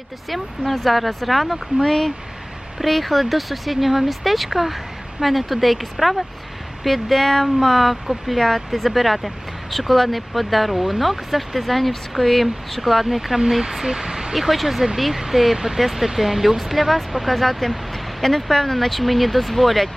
Привіт усім! У нас зараз ранок. Ми приїхали до сусіднього містечка. У мене тут деякі справи. Підемо купляти, забирати шоколадний подарунок з артизанівської шоколадної крамниці. І хочу забігти, потестити люкс для вас, показати. Я не впевнена, чи мені дозволять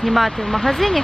знімати в магазині,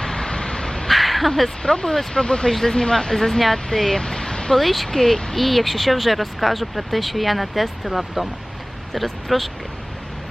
але спробую, спробую хоч зазняти полички, і якщо що, вже розкажу про те, що я натестила вдома. Зараз трошки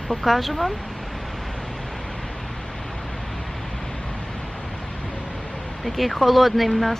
покажу вам. Такий холодний в нас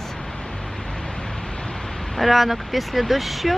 ранок після дощу.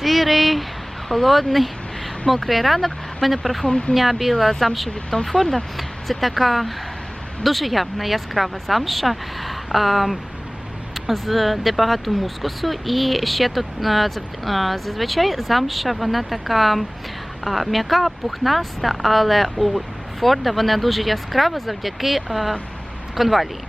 Сірий, холодний, мокрий ранок. У мене парфум дня біла замша від Том Форда. Це така дуже явна, яскрава замша, де багато мускусу. І ще тут зазвичай замша вона така м'яка, пухнаста, але у Форда вона дуже яскрава завдяки конвалії.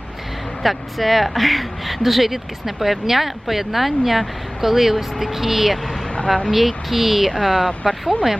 Так, це дуже рідкісне поєднання- коли ось такі м'які парфуми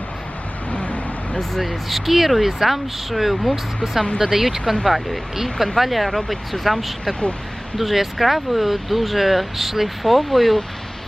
з шкірою, замшою, мускусом додають конвалію. І конвалія робить цю замшу таку дуже яскравою, дуже шлейфовою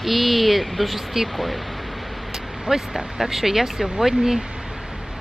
і дуже стійкою. Ось так. Так що я сьогодні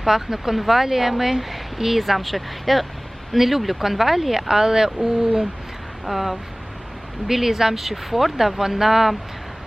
пахну конваліями і замшою. Я не люблю конвалії, але у а, білій замші Форда вона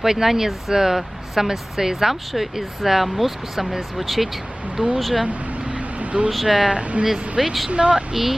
поєднанні з саме з цією замшою і з мускусами звучить дуже дуже незвично і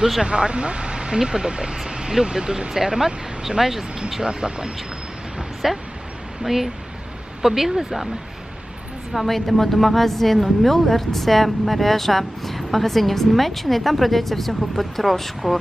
дуже гарно. Мені подобається. Люблю дуже цей аромат. Вже майже закінчила флакончик. Все, ми побігли з вами. З вами йдемо до магазину Мюллер. Це мережа магазинів з Німеччини. І там продається всього потрошку.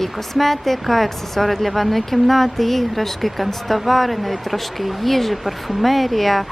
І косметика, аксесуари для ванної кімнати, іграшки, канцтовари, навіть трошки їжі, парфумерія.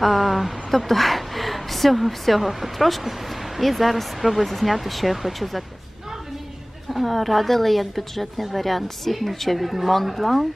А, тобто всього-всього потрошку. І зараз спробую зазняти, що я хочу затестити. А, Радили як бюджетний варіант Signature від Montblanc.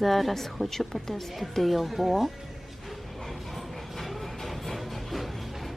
Зараз хочу потестити його.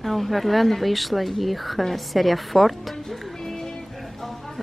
У Герлен вийшла їх е, серія Ford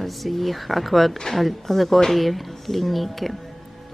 з їх аква- алегорії лінійки.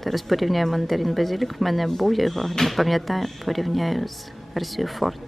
Зараз порівняю мандарин базилік. В мене був, я його гарно пам'ятаю, порівняю з версією Ford.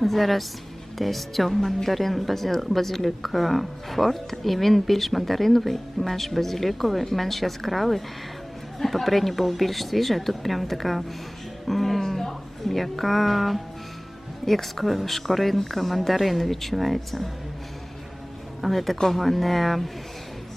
Зараз тестю мандарин базил- базилік е, Ford, і він більш мандариновий, менш базиліковий, менш яскравий. Попередній був більш свіжий, а тут прям така м'яка, як шкоринка мандарину відчувається. Але такого не,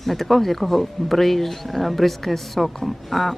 не такого, з якого бриз, бризкає соком, а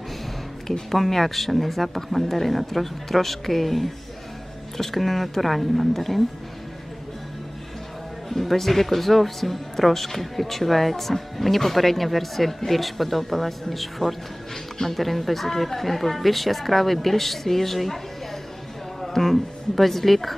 такий пом'якшений запах мандарина, трошки, трошки ненатуральний мандарин. Базиліку зовсім трошки відчувається. Мені попередня версія більш подобалась, ніж Форд. Мандарин базилік. Він був більш яскравий, більш свіжий. Там базилік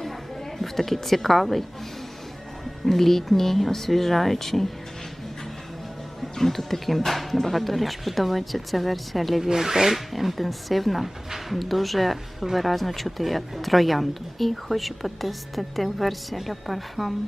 був такий цікавий, літній, освіжаючий. Ну, Тут такий набагато річ подобається ця версія Bell, інтенсивна, дуже виразно чути як троянду. І хочу потестити версію Le Parfum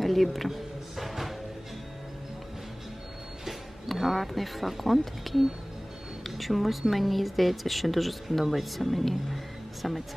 Libre. Гарний флакон такий. Чомусь мені здається, що дуже сподобається мені саме це.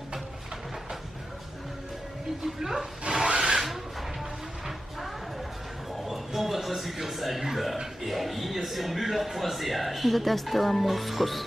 Затестила мускус.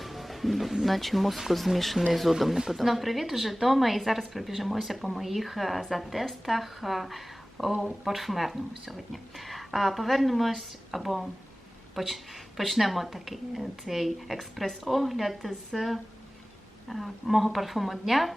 Наче мускус змішаний з удом не подобається. Ну, привіт, вже вдома і зараз пробіжимося по моїх е, затестах е, у парфумерному сьогодні. Повернемось або почнемо такий е, цей експрес-огляд з мого парфуму дня.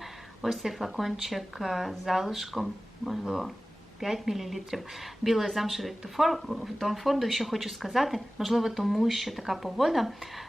Ось цей флакончик е, з залишком, можливо, 5 мл білої замші від Том Форду. Що хочу сказати, можливо, тому що така погода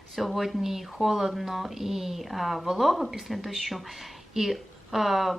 сьогодні холодно і а, волого після дощу. І а,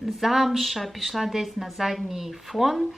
замша пішла десь на задній фон,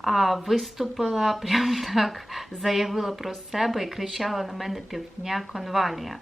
а виступила прям так, заявила про себе і кричала на мене півдня конвалія.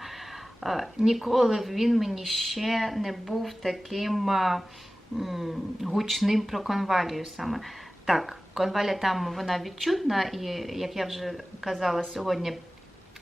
Ніколи він мені ще не був таким гучним про конвалію саме. Так, конвалія там вона відчутна, і як я вже казала сьогодні,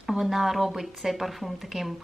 вона робить цей парфум таким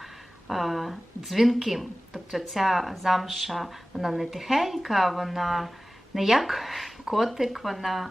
дзвінким. Тобто ця замша вона не тихенька, вона не як котик, вона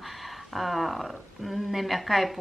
не м'яка і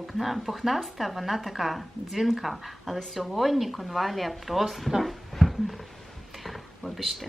пухнаста, вона така дзвінка. Але сьогодні конвалія просто. Вибачте,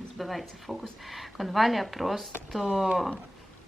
збивається фокус. Конвалія просто,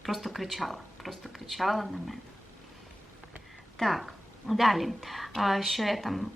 просто кричала. Просто кричала на мене. Так, далі. Що я там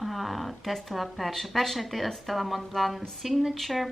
тестила перше? Перше я тестила Montblanc Signature.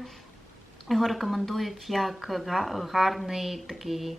Його рекомендують як гарний такий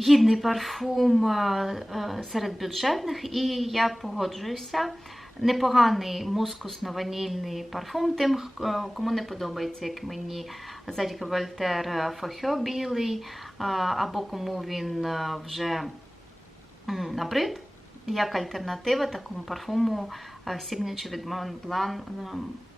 гідний парфум а, а, серед бюджетних, і я погоджуюся. Непоганий мускусно-ванільний парфум, тим, кому не подобається, як мені Задіка Вольтер Фохьо білий, або кому він вже набрид. Як альтернатива такому парфуму Signature від Montblanc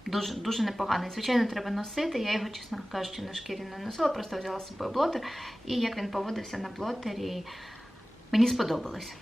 дуже, дуже непоганий. Звичайно, треба носити. Я його, чесно кажучи, на шкірі не носила, просто взяла з собою блотер. І як він поводився на блотері, мені сподобалось.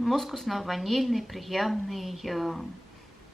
Мускусно-ванільний, приємний, е,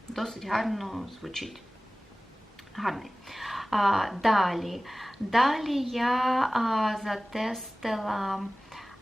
досить гарно звучить. Гарний. А, далі. Далі я а, затестила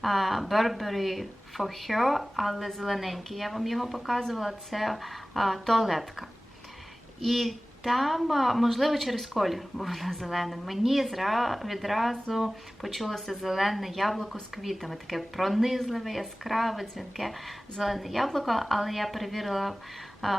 а, Burberry for Her, але зелененький. Я вам його показувала. Це а, туалетка. І там, можливо, через колір, бо вона зелена. Мені відразу почулося зелене яблуко з квітами, таке пронизливе, яскраве, дзвінке зелене яблуко, але я перевірила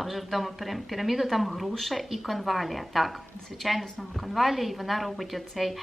вже вдома піраміду, там груша і конвалія. Так, звичайно, знову конвалія, і вона робить оцей,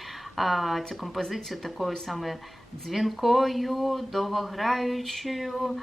цю композицію такою саме дзвінкою, довгограючою,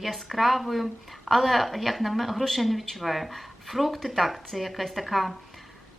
яскравою. Але як на мене, груші я не відчуваю. Фрукти так, це якась така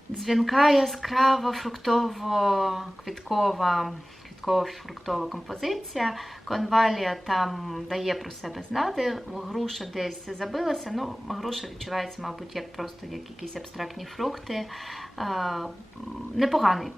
дзвінка, яскрава, фруктово-квіткова, квітково-фруктова композиція. Конвалія там дає про себе знати. Груша десь забилася. Ну, груша відчувається, мабуть, як просто як якісь абстрактні фрукти. А, Непоганий.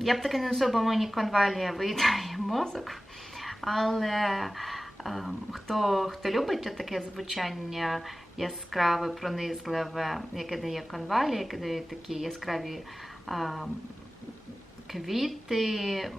Я б таки не носила, бо мені конвалія виїдає мозок. Але ем, хто, хто любить таке звучання яскраве, пронизливе, яке дає конвалія, яке дає такі яскраві ем, квіти,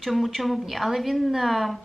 чому, чому б ні? Але він, е,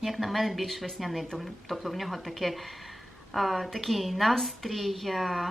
як на мене, більш весняний. Тобто в нього таке, е, такий настрій. е,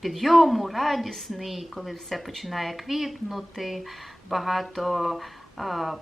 підйому, радісний, коли все починає квітнути, багато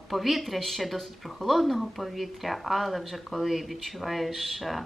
повітря, ще досить прохолодного повітря, але вже коли відчуваєш а,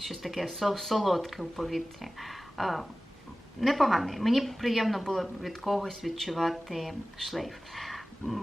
щось таке солодке у повітрі. Непоганий. Мені приємно було від когось відчувати шлейф.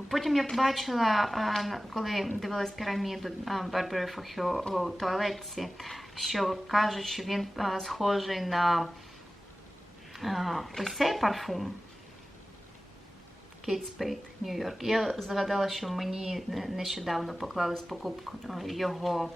Потім я побачила, коли дивилась піраміду for Her у туалетці, що кажуть, що він схожий на ось цей парфум Kate Spade New York. Я згадала, що мені нещодавно поклали з покупку його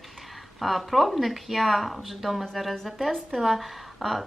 пробник. Я вже вдома зараз затестила.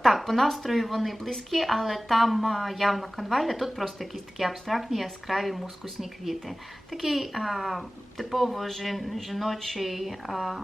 Так, по настрою вони близькі, але там явно конвалія, тут просто якісь такі абстрактні, яскраві мускусні квіти. Такий а, типово жін- жіночий а,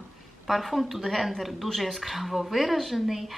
парфум. Тут гендер дуже яскраво виражений.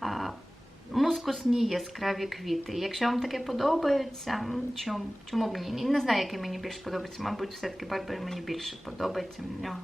А, мускусні яскраві квіти. Якщо вам таке подобається, чому, чому б ні? Не знаю, який мені більше подобається. Мабуть, все-таки Барбарі мені більше подобається. В нього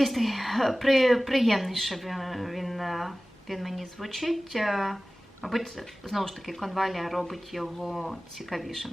якийсь е, при, приємніше він, він, е, він мені звучить. Е, Мабуть, знову ж таки, конвалія робить його цікавішим.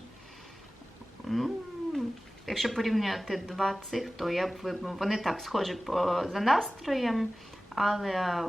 Ну, Якщо порівнювати два цих, то я б вони так схожі по, за настроєм, але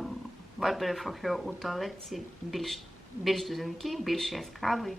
for Her у туалетці більш, більш дзвінкий, більш яскравий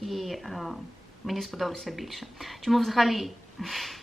і е, мені сподобався більше. Чому взагалі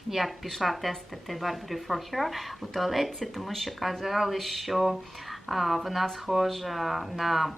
я пішла тестити Burberry for у туалетці, тому що казали, що а, вона схожа на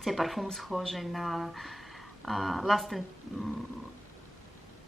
цей парфум схожий на а, Last in,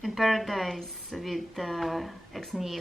in Paradise від е, Ex.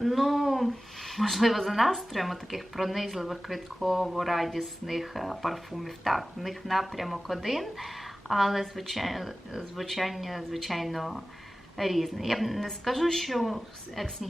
Ну, можливо, за настроєм таких пронизливих, квітково-радісних е, парфумів. Так, в них напрямок один, але звичайно, звучання, звичайно, різне. Я не скажу, що екс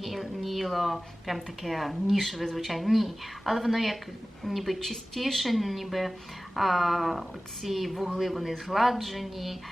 Ніло прям таке нішеве звучання. Ні. Але воно як ніби чистіше, ніби а, ці вугли вони згладжені.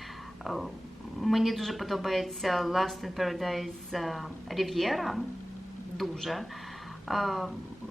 Мені дуже подобається Last in Paradise Riviera. Дуже. А,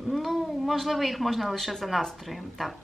ну, можливо, їх можна лише за настроєм, так,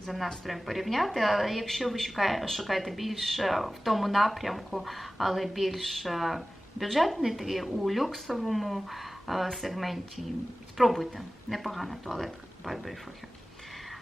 за настроєм порівняти. Але якщо ви шукає- шукаєте більш е, в тому напрямку, але більш е, бюджетний, у люксовому е, сегменті, спробуйте. Непогана туалетка Burberry for Hair.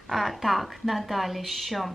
А, так, надалі що?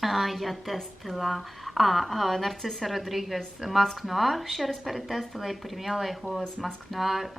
А, я тестила а, Нарциса Родрігес Маск Нуар ще раз перетестила і порівняла його з Маск Нуар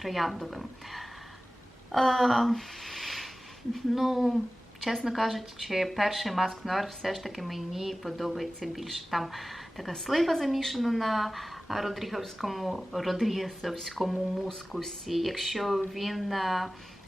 Трояндовим. А, ну, чесно кажучи, перший Маск Нуар все ж таки мені подобається більше. Там така слива замішана на Родрігесовському, Родрігесовському мускусі. Якщо він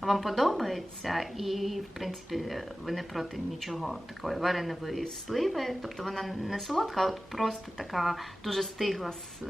вам подобається, і, в принципі, ви не проти нічого такої варенової сливи. Тобто вона не солодка, а от просто така дуже стигла з,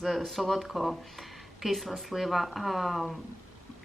з солодкого кисла слива.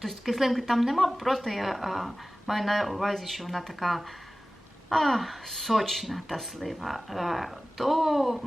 Тобто кислинки там нема, просто я а, маю на увазі, що вона така а, сочна та слива. А, то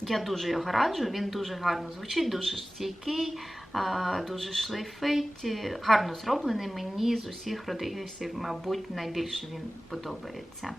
я дуже його раджу, він дуже гарно звучить, дуже стійкий, а, дуже шлейфить, гарно зроблений. Мені з усіх Родрігесів, мабуть, найбільше він подобається.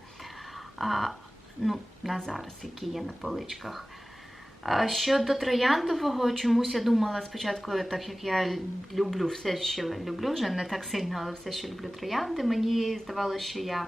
А, ну, на зараз, які є на поличках. Щодо трояндового, чомусь я думала спочатку, так як я люблю все, що люблю, вже не так сильно, але все, що люблю троянди, мені здавалося, що я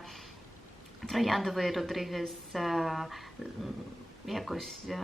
трояндовий Родригес е, якось е,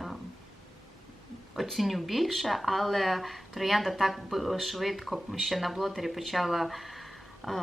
оціню більше, але троянда так швидко ще на блотері почала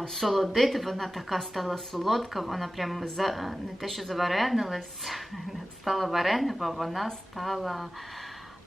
солодити, вона така стала солодка, вона прям за, не те, що заваренилась, стала варенева, вона стала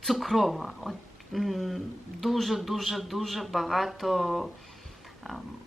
цукрова. От дуже-дуже дуже багато ем,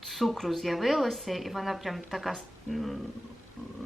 цукру з'явилося, і вона прям така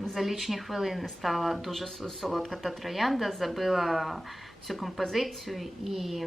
за лічні хвилини стала дуже солодка та троянда, забила цю композицію і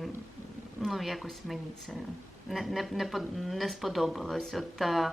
ну, якось мені це не, не, не, сподобалось. От е,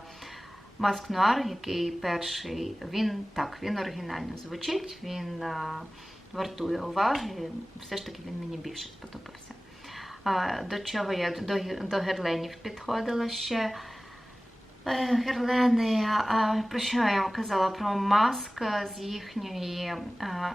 Маск Нуар, який перший, він так, він оригінально звучить, він е, вартує уваги. Все ж таки він мені більше сподобався. А, До чого я до, до герленів підходила ще. Е, Герлени, а, про що я вам казала? Про маск з їхньої а,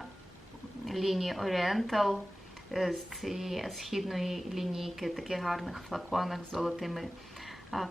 лінії Oriental, е, з цієї східної лінійки, таких гарних флаконах з золотими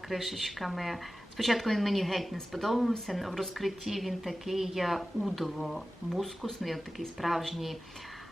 кришечками. Спочатку він мені геть не сподобався. В розкритті він такий е, удово-мускусний, такий справжній,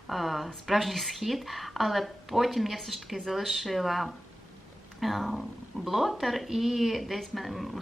е, справжній схід, але потім я все ж таки залишила е, блотер, і десь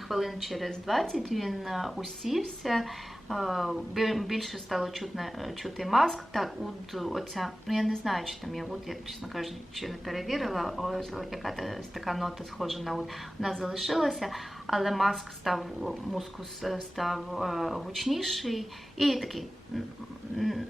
хвилин через 20 він е, усівся. Е, бі- Більше стало чутно, чути маск. Так, уд, оця, ну я не знаю, чи там є уд, я, чесно кажучи, не перевірила, яка така нота схожа на уд. Вона залишилася, але маск став, мускус е, став е, гучніший і такий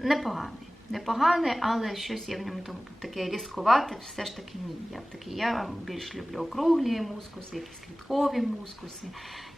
непоганий. Непоганий, але щось є в ньому таке різкувате, все ж таки ні. Я б таки, я більш люблю округлі мускуси, якісь квіткові мускуси,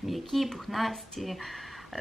м'які, пухнасті,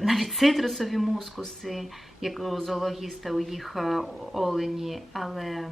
навіть цитрусові мускуси, як у зоологіста у їх е, олені, але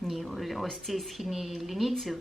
ні, ось цій східній лінійці м,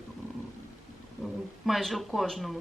майже у кожному,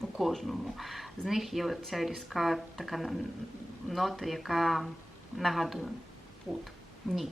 у кожному з них є оця різка така нота, яка нагадує пут. Ні.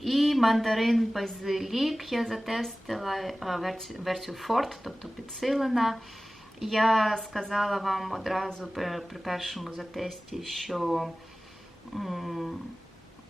І мандарин базилік я затестила версію Ford, тобто підсилена. Я сказала вам одразу при, першому затесті, що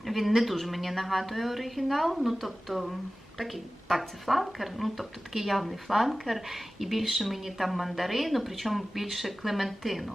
він не дуже мені нагадує оригінал. Ну, тобто, такий, так, це фланкер, ну, тобто такий явний фланкер, і більше мені там мандарину, причому більше клементину.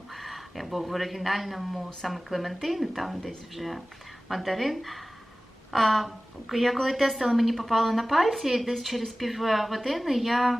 Бо в оригінальному саме клементин, там десь вже мандарин. Я коли тестила, мені попало на пальці, і десь через півгодини я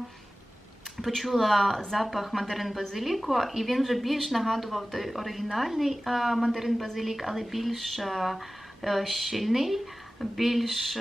почула запах мандарин базиліку, і він вже більш нагадував той оригінальний мандарин базилік, але більш е, щільний, більш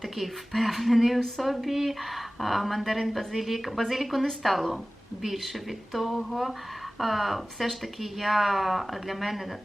такий впевнений у собі. Мандарин базилік. Базиліку не стало більше від того. Все ж таки, я для мене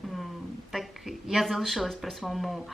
так я залишилась при своєму.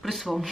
При своєму,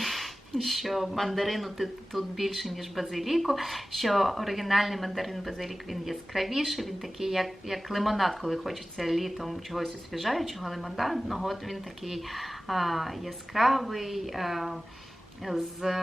що мандарину тут більше, ніж базиліку, що оригінальний мандарин базилік він яскравіший, він такий, як, як лимонад, коли хочеться літом чогось освіжаючого, лимонадного, от він такий а, яскравий, а, з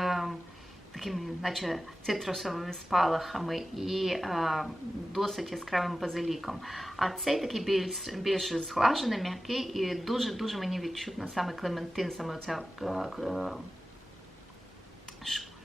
такими, наче цитрусовими спалахами і а, досить яскравим базиліком. А цей такий більш, більш зглажений, м'який і дуже-дуже мені відчутно саме клементин, саме оця е, е,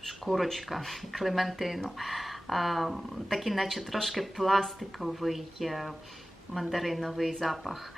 шкурочка клементину. Такий, наче трошки пластиковий е, мандариновий запах.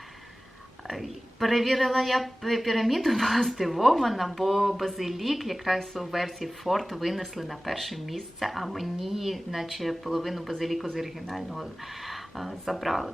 Перевірила я піраміду, була здивована, бо базилік якраз у версії Форт винесли на перше місце, а мені, наче половину базиліку з оригінального е, забрали.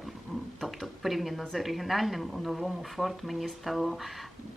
Тобто, порівняно з оригінальним, у новому Форт мені стало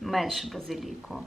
менше базиліку.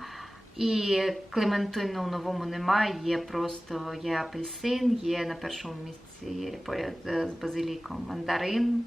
І клементину у новому немає, є просто є апельсин, є на першому місці поряд е, з базиліком мандарин.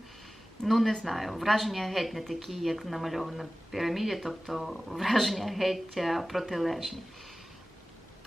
Ну, не знаю, враження геть не такі, як намальовано в піраміді, тобто враження геть е, протилежні.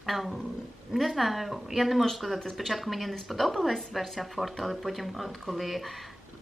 Ем, Не знаю, я не можу сказати, спочатку мені не сподобалась версія Форта, але потім, от коли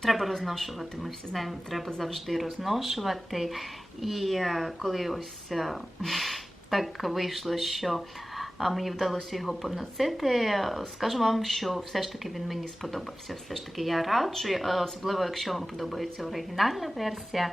треба розношувати, ми всі знаємо, треба завжди розношувати. І е, коли ось так вийшло, що мені вдалося його поносити. Скажу вам, що все ж таки він мені сподобався. Все ж таки я раджу, е, особливо якщо вам подобається оригінальна версія,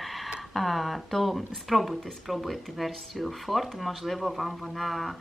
то спробуйте, спробуйте версію Ford, можливо, вам вона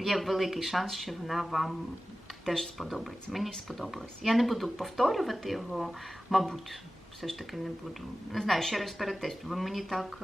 є великий шанс, що вона вам теж сподобається. Мені сподобалось. Я не буду повторювати його, мабуть, все ж таки не буду. Не знаю, ще раз перетестую, бо мені так.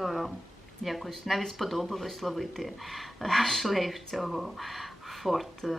Якось навіть сподобалось ловити е, шлейф цього форт. Е,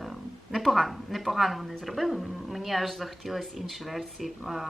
Непогано, непогано вони зробили. Мені аж захотілося інші версії е,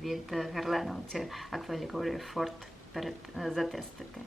від Герлена, оці Aqualigori Форт перед затестити.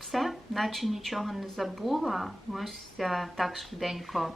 Все, наче нічого не забула. Ось так швиденько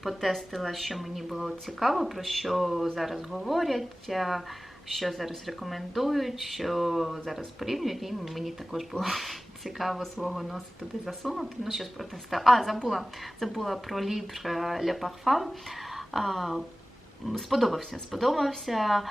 потестила, що мені було цікаво, про що зараз говорять. Е, що зараз рекомендують, що зараз порівнюють, і мені також було цікаво свого носа туди засунути. Ну, щось протестила. А, забула, забула про Libre Le Parfum. Сподобався, сподобався.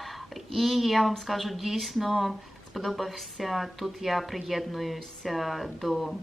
І я вам скажу, дійсно сподобався. Тут я приєднуюся до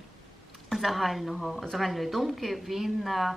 загального, загальної думки. Він М,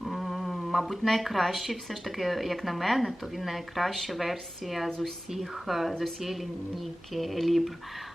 Мабуть, найкращий, все ж таки, як на мене, то він найкраща версія з усіх е, з усієї лінійки Libr.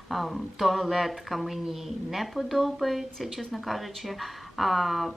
Ем, Туалетка мені не подобається, чесно кажучи. А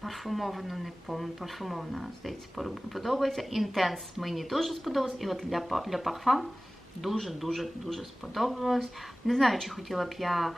парфумована не пам'ятаю, парфумована, здається, подобається. Інтенс мені дуже сподобалось. І от для, для Parfum дуже-дуже дуже сподобалось. Не знаю, чи хотіла б я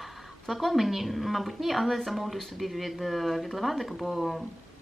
флакон, мені, мабуть, ні, але замовлю собі від, е, від Левандик, бо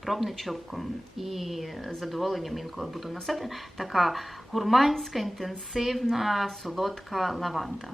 пробничок і задоволенням інколи буду носити. Така гурманська, інтенсивна, солодка лаванда.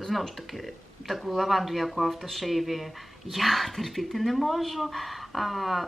Знову ж таки, таку лаванду, як у автошейві, я терпіти не можу.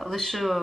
Лише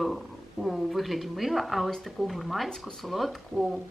у вигляді мила, а ось таку гурманську, солодку,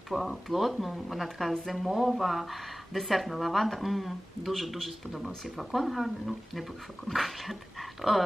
плотну, вона така зимова, десертна лаванда. Дуже-дуже сподобався. Флакон гарний. Ну, не буду флакон купляти.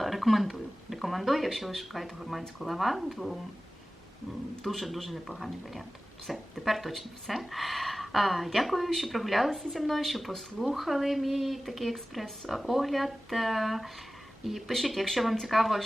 Е, Рекомендую. Рекомендую, якщо ви шукаєте гурманську лаванду. Дуже-дуже непоганий варіант. Все, тепер точно все. А, Дякую, що прогулялися зі мною, що послухали мій такий експрес-огляд. Е, І пишіть, якщо вам цікаво,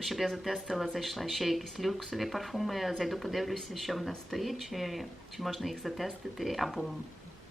щоб я затестила, зайшла ще якісь люксові парфуми, зайду подивлюся, що в нас стоїть, чи, чи можна їх затестити, або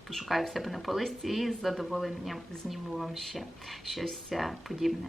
пошукаю в себе на полисті і з задоволенням зніму вам ще щось е, подібне.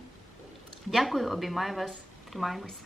Дякую, обіймаю вас, тримаємося.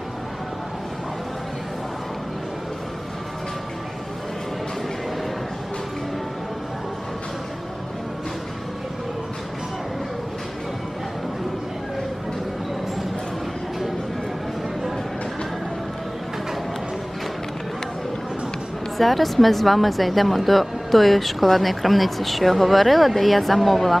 Зараз ми з вами зайдемо до тої шоколадної крамниці, що я говорила, де я замовила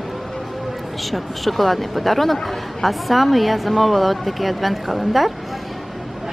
шоколадний подарунок. А саме я замовила от такий адвент-календар.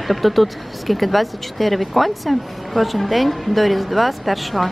Тобто тут скільки 24 віконця кожен день до Різдва з першого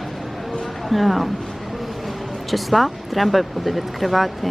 е, числа треба буде відкривати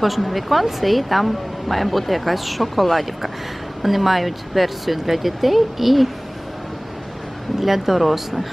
кожне віконце і там має бути якась шоколадівка. Вони мають версію для дітей і для дорослих.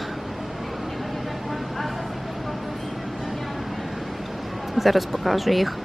Зараз покажу їх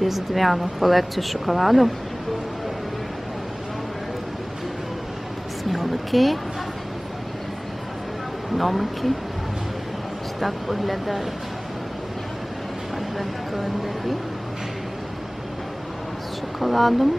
різдвяну колекцію шоколаду. Сніговики, гномики. Ось так виглядають адвент-календарі з шоколадом.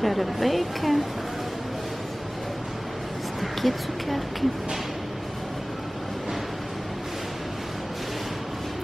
Черевики. Ось такі цукерки.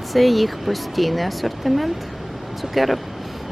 Це їх постійний асортимент цукерок.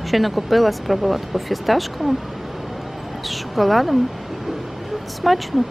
Щойно купила, спробувала таку фісташку з шоколадом. Смачно.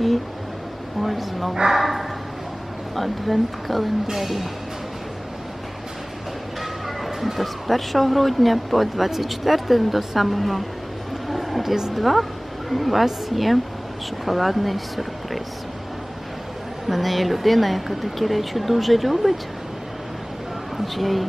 І ось знову адвент календарі. З 1 грудня по 24 до самого Різдва у вас є шоколадний сюрприз. У мене є людина, яка такі речі дуже любить. Тож я її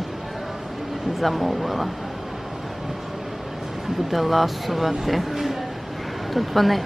замовила. Буде ласувати. Тут вони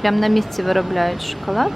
прямо на місці виробляють шоколад.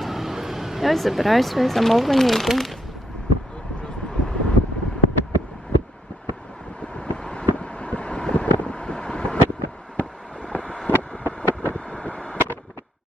І ось забираю своє замовлення і йду